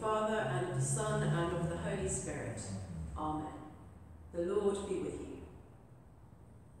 Father, and of the Son, and of the Holy Spirit. Amen. The Lord be with you.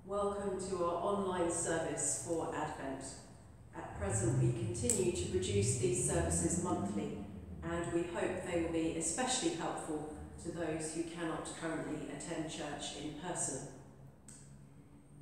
Welcome to our online service for Advent. At present, we continue to produce these services monthly, and we hope they will be especially helpful to those who cannot currently attend church in person.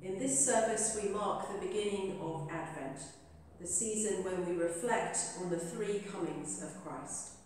In this service, we mark the beginning of Advent, the season when we reflect on the three comings of Christ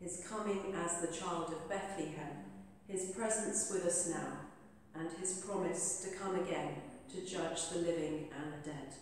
his coming as the child of Bethlehem, his presence with us now, and his promise to come again to judge the living and the dead.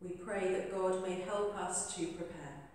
We pray that God may help us to prepare,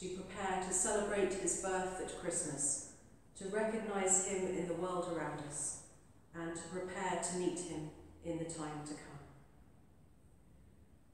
to prepare to celebrate his birth at Christmas, to recognise him in the world around us, and to prepare to meet him in the time to come.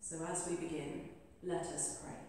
So as we begin, let us pray.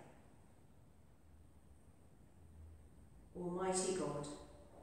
Almighty God,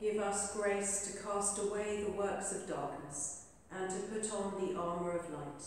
give us grace to cast away the works of darkness and to put on the armour of light,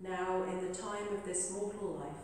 now in the time of this mortal life,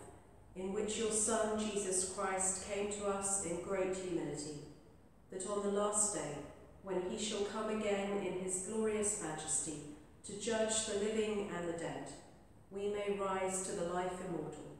in which your Son, Jesus Christ, came to us in great humility, that on the last day, when he shall come again in his glorious majesty to judge the living and the dead, we may rise to the life immortal,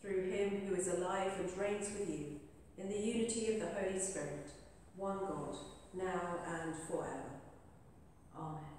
through him who is alive and reigns with you, in the unity of the Holy Spirit, one God, now and forever. Amen.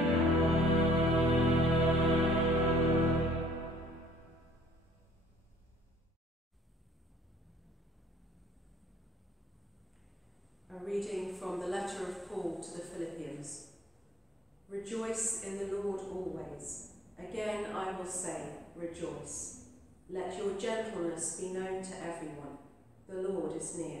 The Lord is near.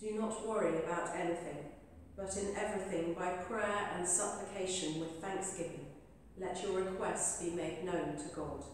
Do not worry about anything, but in everything, by prayer and supplication with thanksgiving, let your requests be made known to God.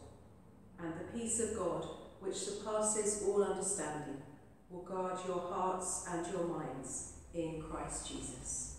And the peace of God, which surpasses all understanding, will guard your hearts and your minds in Christ Jesus.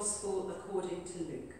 Gospel according to Luke.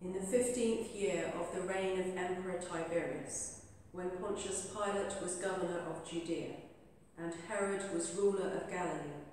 In the fifteenth year of the reign of Emperor Tiberius, when Pontius Pilate was governor of Judea, and Herod was ruler of Galilee,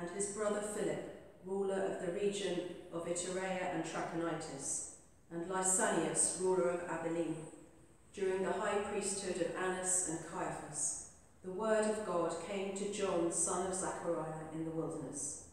and his brother Philip, ruler of the region of Iturea and Trachonitis, and Lysanias, ruler of Abilene, during the high priesthood of Annas and Caiaphas, the word of God came to John, son of Zechariah, in the wilderness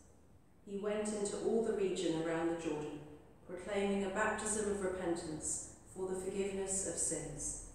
he went into all the region around the Jordan, proclaiming a baptism of repentance for the forgiveness of sins,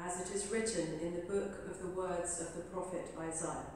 as it is written in the book of the words of the prophet Isaiah.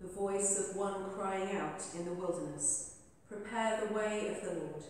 The voice of one crying out in the wilderness, Prepare the way of the Lord,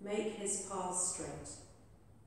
make his paths straight.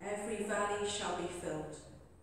Every valley shall be filled,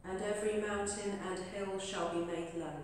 and every mountain and hill shall be made low,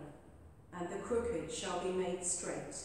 and the crooked shall be made straight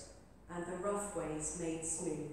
and the rough ways made smooth,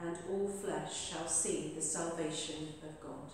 and all flesh shall see the salvation of God.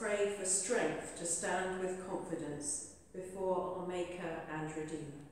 Pray for strength to stand with confidence before our Maker and Redeemer.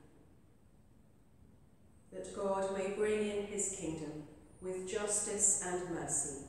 That God may bring in his kingdom with justice and mercy,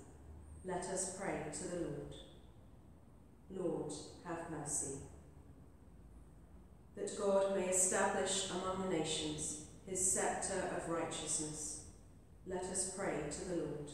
let us pray to the Lord. Lord, have mercy. That God may establish among the nations his sceptre of righteousness, let us pray to the Lord.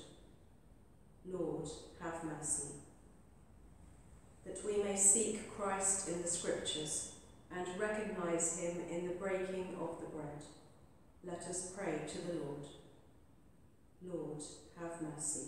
Lord, have mercy. That we may seek Christ in the Scriptures and recognise him in the breaking of the bread, let us pray to the Lord. Lord, have mercy.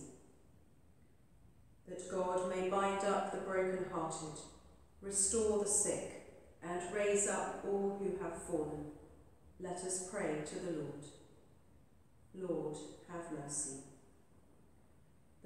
That God may bind up the broken-hearted, restore the sick, and raise up all who have fallen, let us pray to the Lord. Lord, have mercy.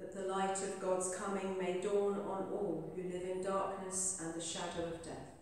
That the light of God's coming may dawn on all who live in darkness and the shadow of death,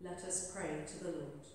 let us pray to the Lord.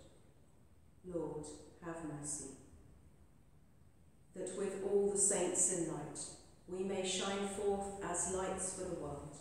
Lord, have mercy. That with all the saints in light, we may shine forth as lights for the world,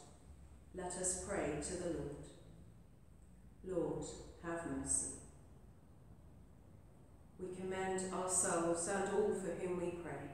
let us pray to the Lord. Lord, have mercy. We commend ourselves and all for whom we pray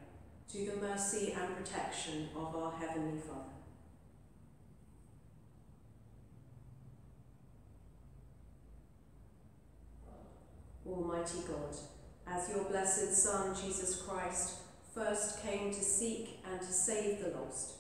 to the mercy and protection of our Heavenly Father. Almighty God, as your blessed Son, Jesus Christ, first came to seek and to save the lost,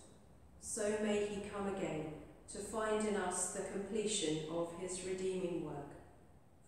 so may he come again to find in us the completion of his redeeming work.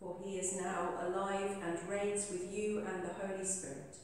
For he is now alive and reigns with you and the Holy Spirit,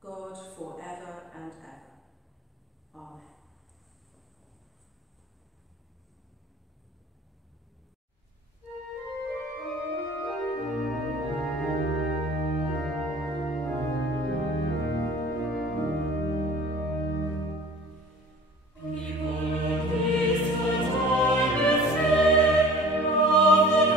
God for ever and ever. Amen.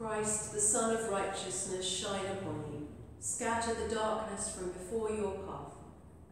Christ, the Sun of righteousness, shine upon you, scatter the darkness from before your path,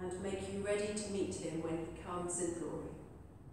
and make you ready to meet him when he comes in glory.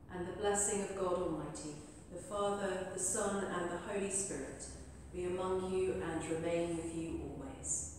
And the blessing of God Almighty, the Father, the Son, and the Holy Spirit be among you and remain with you always.